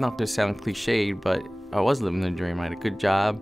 Not to sound cliched, but I was living the dream. I had a good job.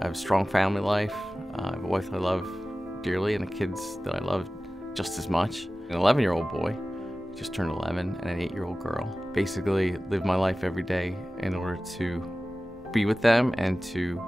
I have a strong family life. Uh, I have a wife I love dearly and the kids that I love just as much. An 11 year old boy, just turned 11, and an 8 year old girl. Basically, live my life every day in order to be with them and to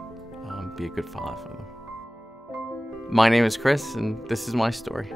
um, be a good father for them. My name is Chris, and this is my story.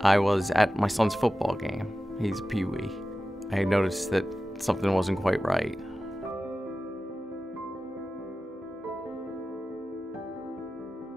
I was at my son's football game. He's a Pee Wee. I noticed that something wasn't quite right.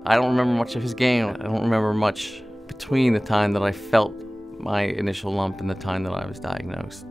I don't remember much of his game. I don't remember much between the time that I felt my initial lump and the time that I was diagnosed.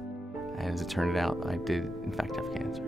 And as it turned out, I did, in fact, have cancer.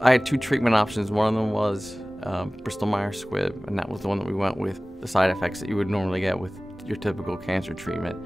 I had two treatment options. One of them was um, Bristol Myers Squibb, and that was the one that we went with. The side effects that you would normally get with your typical cancer treatment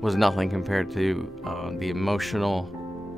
was nothing compared to uh, the emotional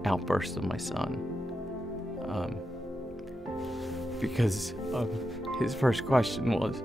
outburst of my son. Um, because um, his first question was,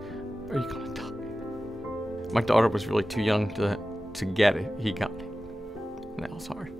Are you gonna die? My daughter was really too young to, to get it. He got it. And that was hard.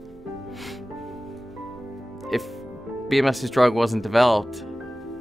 If BMS's drug wasn't developed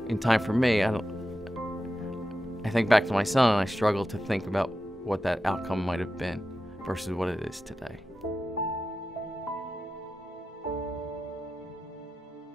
in time for me, I don't. I think back to my son and I struggle to think about what that outcome might have been versus what it is today.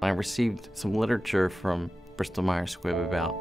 I received some literature from Bristol Myers Squibb about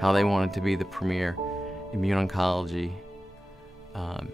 how they wanted to be the premier immune oncology um,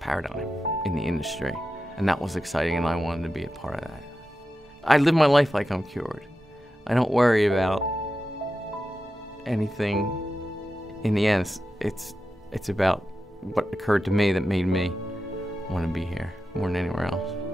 paradigm in the industry. And that was exciting, and I wanted to be a part of that. I live my life like I'm cured. I don't worry about anything. In the end, it's, it's, it's about what occurred to me that made me want to be here more than anywhere else.